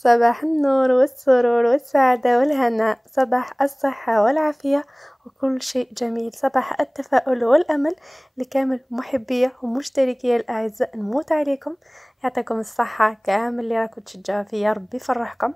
صباح النور والسرور والسعادة والهناء صباح الصحة والعافية وكل شيء جميل. صباح التفاؤل والأمل لكامل محبية ومشتركي الأعزاء نموت عليكم. يعطيكم الصحة كامل اللي راكم تشجعوا فيا ربي يفرحكم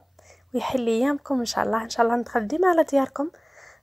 ويحل أيامكم إن شاء الله. إن شاء الله ندخل ديما على دياركم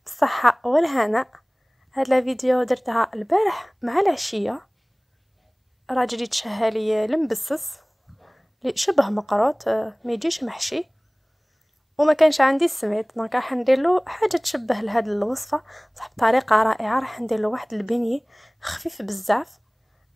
بالصحة والهناء. هاد الفيديو درتها البارح مع العشية. راجلي تشهى لي المبسس شبه مقروط آه، ما يجيش محشي. وما كانش عندي السميد donc راح ندير له حاجة تشبه لهاد الوصفة صح بطريقة رائعة. راح ندير له واحد les beignets خفيف بزاف.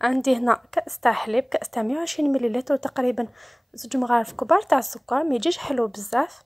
عندي هنا كأس تاع حليب كأس تاع 120 مليلتر تقريبا زوج مغارف كبار تاع السكر ما يجيش حلو بزاف.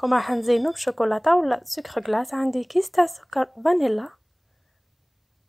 كما راح نزينو بشوكولاتة ولا سكر glace عندي كيس تاع سكر فانيلا.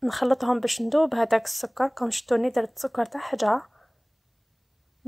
نخلطهم باش ندوب هذاك السكر. كم شتوني درت سكر تاع حجرة.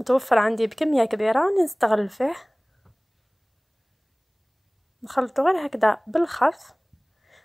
متوفر عندي بكمية كبيرة نستغل فيه. نخلطو غير هكذا بالخف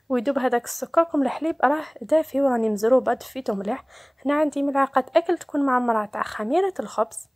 ويدوب هذاك السكر كم الحليب راه دافي وراني مزروبه دفيتو مليح. هنا عندي ملعقة أكل تكون معمره تاع خميرة الخبز.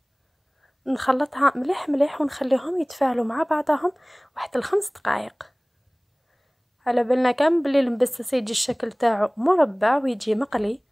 نخلطها مليح مليح ونخليهم يتفاعلوا مع بعضهم واحد الخمس دقائق على بالنا كامل بلي المبسس يجي الشكل تاعو مربع ويجي مقلي.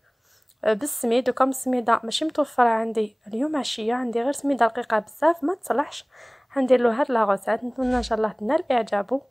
بالسميد وكم السميده ماشي متوفرة عندي اليوم عشية عندي غير سميدة رقيقة بزاف ما تصلحش. هندير له هاد لاغوسات نتمنى إن شاء الله تنال اعجابه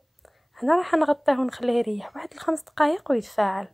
هنا راح نغطيه ونخليه يريح. واحد الخمس دقائق ويتفاعل.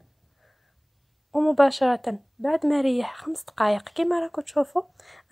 ومباشرة بعد ما ريح خمس دقائق كما راكم تشوفوا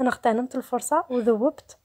أنا اغتنمت الفرصة وذوبت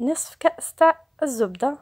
نصف كأس تاع الزبدة.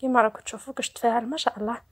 كما راكم تشوفوا كاش تفاعل ما شاء الله.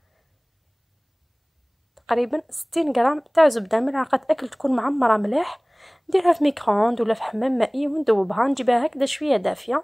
تقريبا ستين غرام تاع زبده ملعقه أكل تكون معمرة مليح. نديرها في micro-ondes ولا في حمام مائي وندوبها نجيبها هكذا شوية دافية.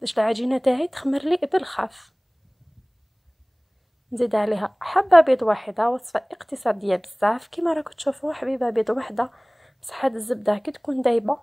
باش العجينه تاعي تخمر لي بالخف نزيد عليها حبة بيض واحدة وصفة اقتصادية بزاف. كيما راكم تشوفوا حبيبة بيض واحدة بصح هاد الزبدة كي تكون دايبة.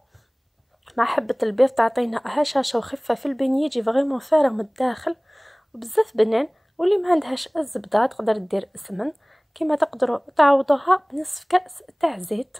مع حبة البيض تعطينا هشاشة وخفة في les beignets يجي vraiment فارغ من الداخل وبزاف بنان. واللي ما عندهاش الزبدة تقدر دير سمن. كما تقدروا تعوضوها بنصف كأس تاع زيت.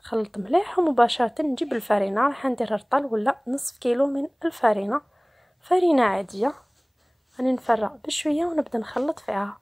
خلط مليح ومباشرة نجيب الفرينة راح ندير رطل ولا نصف كيلو من الفرينة. فرينة عادية. راني نفرغ بشوية ونبدأ نخلط فيها.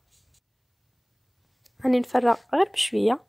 راني نفرغ غير بشوية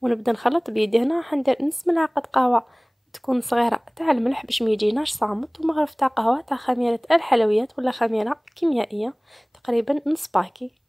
ونبدأ نخلط بيدي هنا راح ندير نص ملعقة قهوة تكون صغيرة تاع الملح باش ما يجيناش صامت ومغرف تاع قهوة تاع خميرة الحلويات ولا خميرة كيميائية تقريبا نص باكي.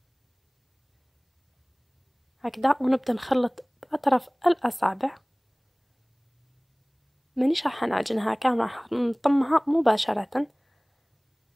هكذا ونبدأ نخلط باطراف الأصابع. مانيش راح نعجنها كاملة راح نطمها مباشرة.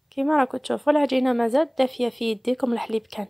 كيما راكم تشوفوا العجينة مازال دافية في يديكم الحليب كان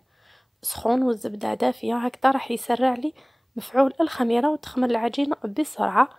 سخون والزبدة دافية. هكذا راح يسرع لي مفعول الخميرة وتخمر العجينة بسرعة.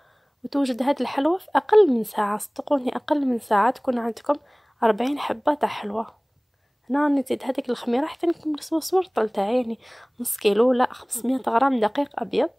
وتوجد هاد الحلوى في أقل من ساعة صدقوني أقل من ساعة تكون عندكم أربعين حبة تاع حلوى هنا نزيد هذيك الخميرة حتى نكمل صوص تاعي يعني نص كيلو ولا 500 غرام دقيق أبيض.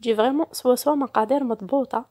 تجي فريمون سوا مقادير مضبوطة.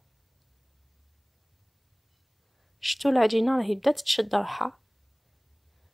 شتو العجينة راهي بدات تشد روحها.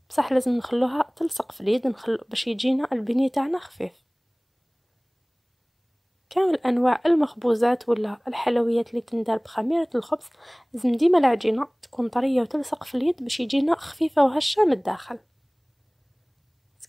بصح لازم نخلوها تلصق في اليد نخلو باش يجينا البني تاعنا خفيف. كامل انواع المخبوزات ولا الحلويات اللي تندار بخميرة الخبز لازم ديما العجينة تكون طرية وتلصق في اليد باش يجينا خفيفة وهشة من الداخل.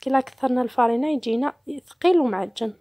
كلا كثرنا الفارينة يجينا ثقيل ومعجن.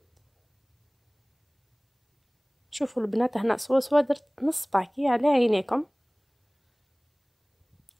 شوفوا البنات هنا سوا سوا درت نص باكي على عينيكم.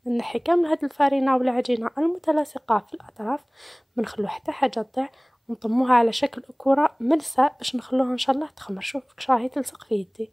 نحي كامل هاد الفارينة والعجينة المتلاصقة في الأطراف ما حتى حاجة تضيع. نطموها على شكل كرة ملسة باش نخلوها إن شاء الله تخمر. شوف راهي تلصق في يدي.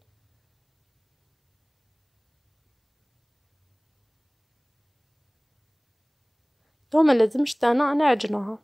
تو ما لازمش أنا نعجنوها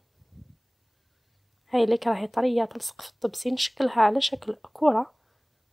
هاي ليك راهي طرية تلصق في الطبسين نشكلها على شكل كره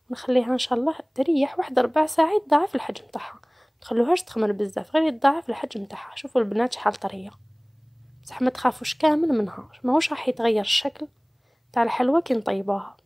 ونخليها إن شاء الله تريح واحد ربع ساعات ضعف الحجم تاعها. تخلوهاش تخمر بزاف غير يضاعف الحجم تاعها. شوفوا البنات شحال طرية. بصح ما تخافوش كامل منها ماهوش راح يتغير الشكل تاع الحلوى كي نطيبوها.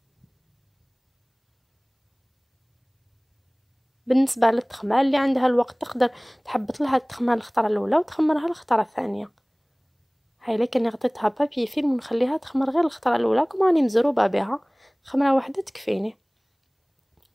بالنسبة للتخمه اللي عندها الوقت تقدر تحبط لها التخمه الخطرة الأولى وتخمرها الخطرة الثانية. هاي لكن غطيتها بابي فيلم ونخليها تخمر غير الخطرة الأولى كما راني مزروبه بها خمرة واحدة تكفيني.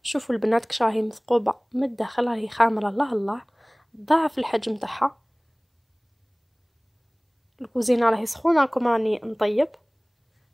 شوفوا البنات كش راهي مثقوبة من الداخل راهي خامرة الله الله ضاعف الحجم تاعها. الكوزينة راهي سخونة راكم راني نطيب.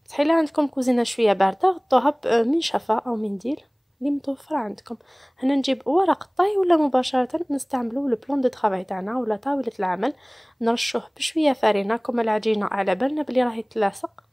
تحيلا عندكم كوزينة شوية باردة غطوها بمنشفه أو منديل اللي متوفرة عندكم. هنا نجيب ورق طاي ولا مباشرة نستعملوا لو بلون دو طرافاي تاعنا ولا طاولة العمل. نرشوه بشوية فارينة. كما العجينه على بالنا بلي راهي تلاصق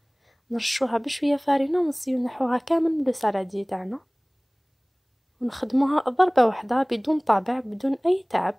نرشوها بشوية فارينة ونسيو نحوها كامل من لو سالادي تاعنا. ونخدموها ضربة واحدة بدون طابع بدون أي تعب.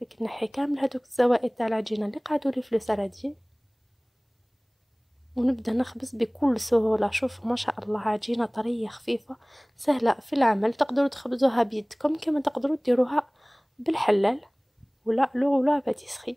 هيك نحي كامل هذوك الزوائد تاع العجينة اللي قعدوا لي في سالادي ونبدأ نخبز بكل سهولة. شوف ما شاء الله عجينة طرية خفيفة سهلة في العمل. تقدروا تخبزوها بيدكم كما تقدروا ديروها بالحلال ولا rouleau à pâtisserie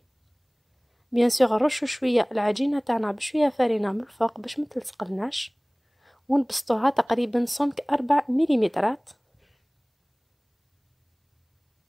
bien sûr نرشوا شوية العجينة تاعنا بشوية فرينة من الفوق باش ما تلصقلناش. ونبسطوها تقريبا سمك أربع مليمترات.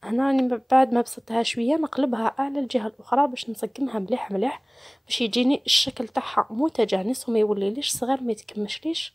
هنا راني بعد ما بسطتها شوية نقلبها على الجهة الأخرى باش نسقمها مليح مليح باش يجيني الشكل تاعها متجانس وما يوليليش صغير ما يتكمشليش.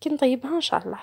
كي نطيبها إن شاء الله.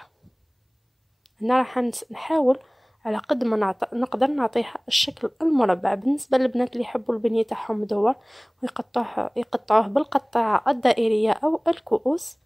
هنا راح نحاول على قد ما نعط... نقدر نعطيها الشكل المربع. بالنسبة للبنات اللي يحبوا البنيه تاعهم مدور ويقطعوه يقطعوه بالقطاعة الدائرية أو الكؤوس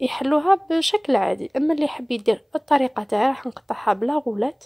يحلوها بشكل عادي. أما اللي يحب يدير الطريقة تاعي راح نقطعها بلا غولات.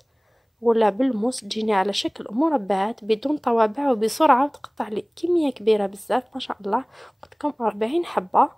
ولا بالموس تجيني على شكل مربعات بدون طوابع وبسرعة وتقطع لي كمية كبيرة بزاف ما شاء الله. قلتلكم أربعين حبة.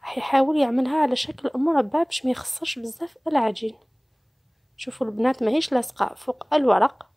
راح يحاول يعملها على شكل مربع باش ما يخسرش بزاف العجين. شوفوا البنات ماهيش لاصقة فوق الورق.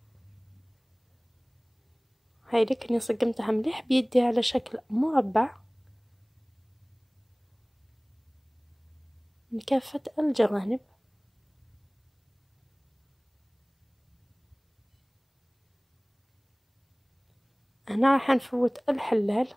هاي لي صقمتها مليح بيدي على شكل مربع. من كافة الجوانب. هنا راح نفوت الحلال.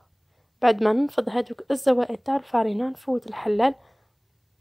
بعد ما ننفض هذوك الزوائد تاع الفارينة نفوت الحلال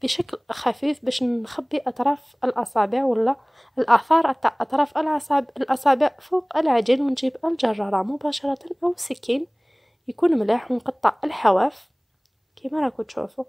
بشكل خفيف باش نخبي أطراف الأصابع ولا الآثار تاع أطراف الأصابع الأصابع فوق العجين ونجيب الجرارة مباشرة أو سكين. يكون ملاح ونقطع الحواف. كيما راكم تشوفوا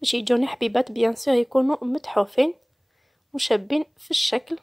باش يجوني حبيبات bien sûr يكونوا متحوفين وشابين في الشكل.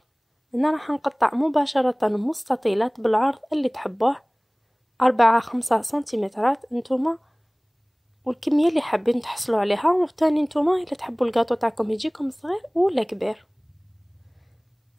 هنا راح نقطع مباشرة مستطيلات بالعرض اللي تحبوه. أربعة خمسة سنتيمترات نتوما والكمية اللي حابين تحصلوا عليها وثاني نتوما الا تحبوا الكاطو تاعكم يجيكم صغير ولا كبير.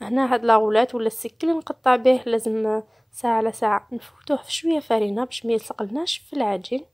هنا هاد لاغولات ولا السكين اللي نقطع به لازم ساعة على ساعة نفوتوه في شوية فرينة باش ما يلصقلناش في العجين.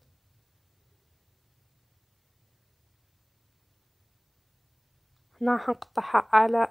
هنا حنقطعها على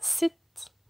ست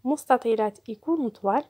مستطيلات يكونوا طوال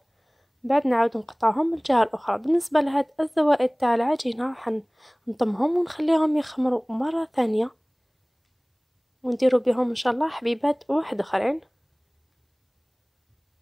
بعد نعاود نقطعهم من الجهة الأخرى. بالنسبة لهاد الزوائد تاع العجينه راح نطمهم ونخليهم يخمروا مرة ثانية. ونديروا بهم إن شاء الله حبيبات واحد آخرين.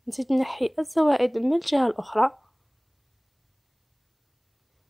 نزيد نحي الزوائد من الجهة الأخرى.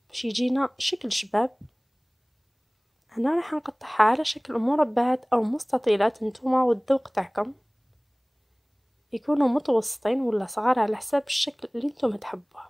باش يجينا شكل شباب. هنا راح نقطعها على شكل مربعات أو مستطيلات نتوما والذوق تاعكم. يكونوا متوسطين ولا صغار على حساب الشكل اللي نتوما تحبوه.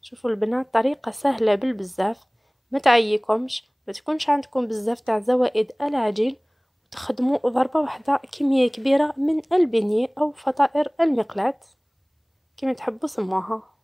شوفوا البنات طريقة سهلة بالبزاف ما تعيكمش ما تكونش عندكم بزاف تاع زوائد العجين وتخدموا ضربة واحدة كمية كبيرة من البنية أو فطائر المقلاة كما تحبوا سموها.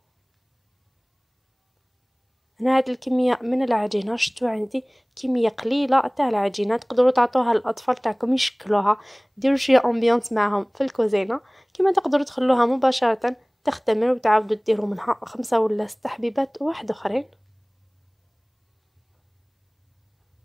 هنا هاد الكمية من العجينة. شفتوا عندي كمية قليلة تاع العجينة تقدروا تعطوها للأطفال تاعكم يشكلوها. ديروا شوية امبيونس معاهم في الكوزينة. كما تقدروا تخلوها مباشرة تختمر وتعاودوا ديروا منها خمسة ولا ست حبيبات واحد آخرين.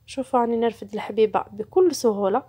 شوفوا راني نرفد الحبيبة بكل سهولة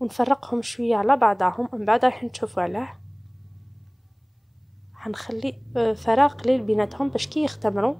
ونفرقهم شوية على بعضهم. من بعد راح نشوفوا عليه حنخلي آه، فراغ قليل بيناتهم باش كي يختمروا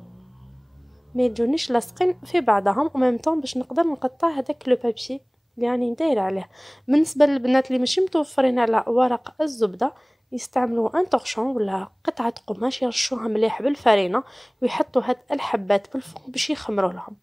ما يجونيش لاصقين في بعضهم وميم طون باش نقدر نقطع هذاك لو بابشي يعني ندير عليه. بالنسبة للبنات اللي ماشي متوفرين على ورق الزبدة يستعملوا ان طورشون ولا قطعة قماش يرشوها مليح بالفرينة ويحطوا هاد الحبات بالفوق باش يخمروا لهم.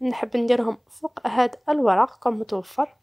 نحب نديرهم فوق هاد الورق كم متوفر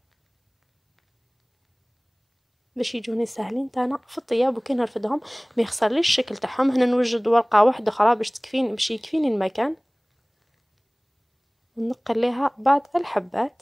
باش يجوني ساهلين تانا في الطياب وكي نرفدهم ما يخسرليش الشكل تاعهم. هنا نوجد ورقة واحدة أخرى باش تكفيني باش يكفيني المكان. ونقل ليها بعض الحبات.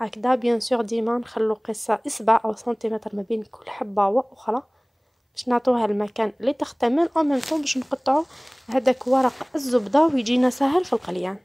هكذا بيان سور ديما نخلو قصة إصبع أو سنتيمتر ما بين كل حبة وأخرى باش نعطوها المكان اللي تحتمل أو من باش نقطعو هذاك ورق الزبدة ويجينا سهل في القليان.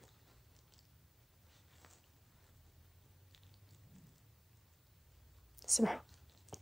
سمحوا.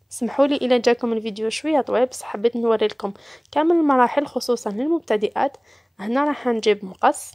سمحوا لي إلى جاكم الفيديو شوية طويل بس حبيت نوري لكم كامل المراحل خصوصا للمبتدئات. هنا راح نجيب مقص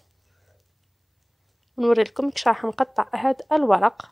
ونوري لكم كيفاش راح نقطع هذا الورق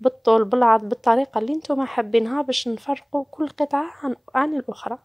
بالطول بالعرض بالطريقة اللي نتوما حابينها باش نفرقوا كل قطعة عن, عن الأخرى.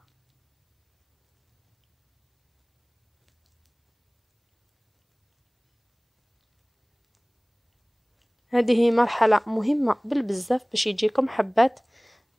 هذه مرحلة مهمة بالبزاف باش يجيكم حبات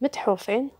متحوفين.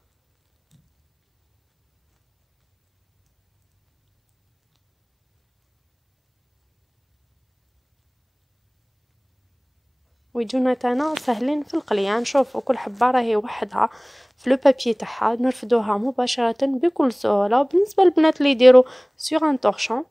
ويجونا تانا سهلين في القليان. شوفوا كل حبة راهي وحدها في لو بابي تاعها. نرفدوها مباشرة بكل سهولة. وبالنسبة للبنات اللي يديروا سور ان طورشون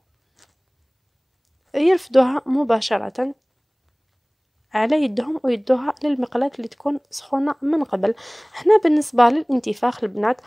يرفدوها مباشرة. على يدهم ويدوها للمقلاة اللي تكون سخونة من قبل. هنا بالنسبة للانتفاخ البنات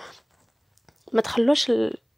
ما تخلوش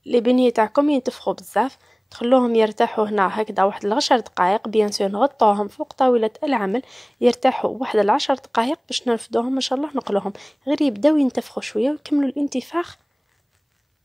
les beignets تاعكم ينتفخوا بزاف. تخلوهم يرتاحوا هنا هكذا واحد العشر دقائق bien sûr نغطوهم فوق طاولة العمل. يرتاحوا واحد العشر دقائق باش نرفدوهم. إن شاء الله نقلوهم. غير يبداو ينتفخوا شوية ويكملوا الانتفاخ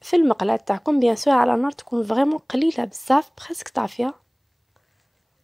في المقلاة تاعكم. bien sûr على نار تكون vraiment قليلة بزاف presque طافية.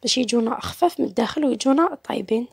باش يجونا خفاف من الداخل ويجونا طيبين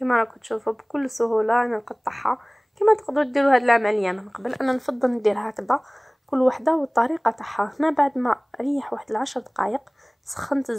كما راكم تشوفوا بكل سهولة أنا نقطعها. كما تقدروا ديروا هاد العملية من قبل أنا نفضل نديرها هكذا. كل وحدة والطريقة تاعها. هنا بعد ما ريح واحد العشر دقائق سخنت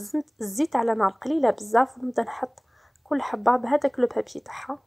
الزيت على نار قليلة بزاف ونبدأ نحط كل حبة بهذاك لو بابي تاعها.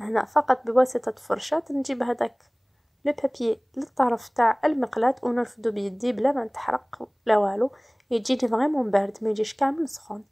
هنا فقط بواسطة فرشاة نجيب هذاك لو pas- بابي للطرف تاع المقلاة ونرفدو بيدي بلا ما نتحرق لا والو. يجيني vraiment بارد ما يجيش كامل سخون.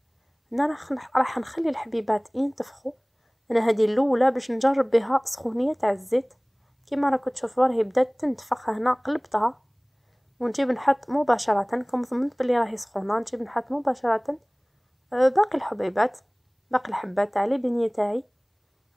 هنا راح راح نخلي الحبيبات ينتفخوا. أنا هذه الاولى باش نجرب بها سخونية تاع الزيت. كيما راكم تشوفوا راهي بدات تنتفخ هنا قلبتها. ونجيب نحط مباشرة كم ضمنت بلي راهي سخونة نجيب نحط مباشرة. آه، باقي الحبيبات. باقي الحبات تاع لي بنية تاعي.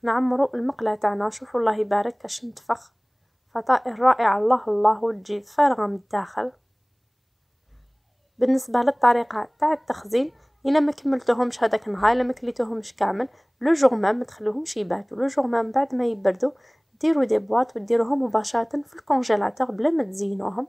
نعمروا المقله تاعنا شوفوا الله يبارك كاش نتفخ. فطائر رائعة الله الله وتجي فارغة من الداخل. بالنسبة للطريقة تاع التخزين إلا ما كملتهمش هذاك النهار إلا ما كليتوهمش كامل لو جور مام ما تخلوهمش يباتوا لو جور مام بعد ما يبردوا ديروا دي بواط وديروهم مباشرة في الكونجيلاتور بلا ما تزينوهم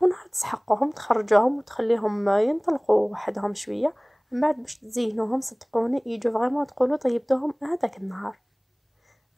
ونهار تسحقوهم تخرجوهم وتخليهم ينطلقوا وحدهم شوية. من بعد باش تزينوهم صدقوني يجوا فريمون تقولوا طيبتوهم هذاك النهار.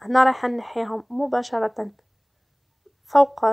هنا رايحه نحيهم مباشرة فوق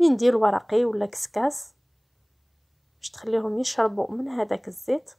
منديل ورقي ولا كسكاس باش تخليهم يشربوا من هذاك الزيت.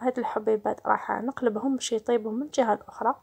وهاد الحبيبات راح نقلبهم باش يطيبوا من الجهه الاخرى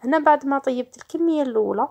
هنا بعد ما طيبت الكمية الأولى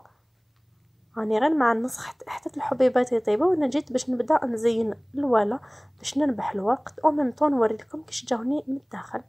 راني غير مع النص حتى الحبيبات يطيبوا. وأنا جيت باش نبدأ نزين الوالا باش نربح الوقت. au même temps نوري لكم كيش جاوني من الداخل.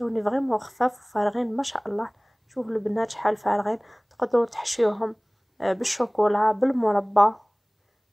جاوني vraiment خفاف وفارغين ما شاء الله. شوفوا البنات شحال فارغين. تقدروا تحشيوهم. بالشوكولا بالمربى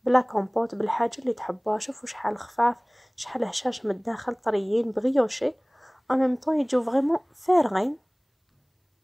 بلا كومبوت بالحاجة اللي تحبوها شوفوا شحال خفاف شحال هشاش من الداخل طريين brioché. en même temps يجيو vraiment فارغين.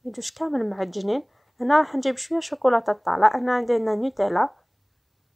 ما يجوش كامل معجنين هنا راح نجيب شوية شوكولاتة طالع أنا عندنا نوتيلا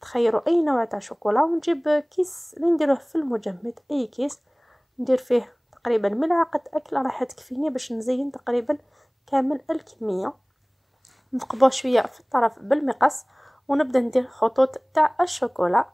تخيروا أي نوع تاع شوكولا. ونجيب كيس اللي نديروه في المجمد. أي كيس. ندير فيه تقريبا ملعقة أكل. راح تكفيني باش نزين تقريبا كامل الكمية. نقبوه شوية في الطرف بالمقص ونبدأ ندير خطوط تاع الشوكولا.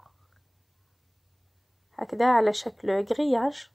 هكذا على شكل غرياج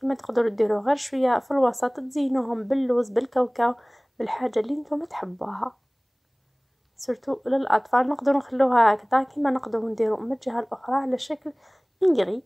كما تقدروا ديروا غير شوية في الوسط تزينوهم باللوز بالكاوكاو بالحاجة اللي نتوما تحبوها. surtout للأطفال نقدروا نخلوها هكذا كما نقدروا نديروا من الجهة الأخرى على شكل انغري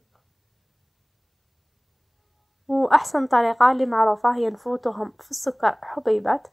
وأحسن طريقة اللي معروفة هي نفوتوهم في السكر حبيبات.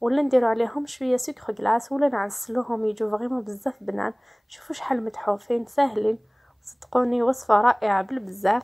ولا نديرو عليهم شوية سكر glace ولا نعسلوهم يجو vraiment بزاف بنان شوفوا شحال متحوفين ساهلين. صدقوني وصفة رائعة بالبزاف.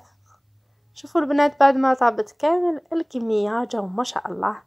شوفوا البنات بعد ما طابت كامل الكمية جاو ما شاء الله.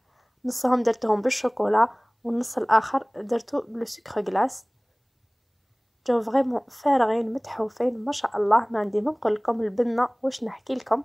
نصهم درتهم بالشوكولا والنص الآخر درتو بالسكر glace جاو vraiment فارغين متحوفين ما شاء الله. ما عندي ما نقول لكم البنة واش نحكي لكم.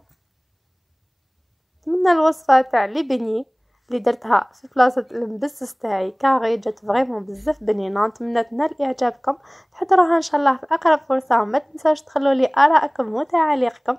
نتمنى الوصفة تاع les beignets اللي درتها في بلاصة المبسس تاعي. carrément جات vraiment بزاف بنينة. نتمنى تنال إعجابكم. تحضروها إن شاء الله في أقرب فرصة. وما تنساوش تخلولي آرائكم وتعاليقكم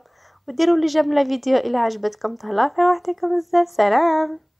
وديروا لي جيم الفيديو إلى عجبتكم. تهلاو في وحدكم بزاف. سلام!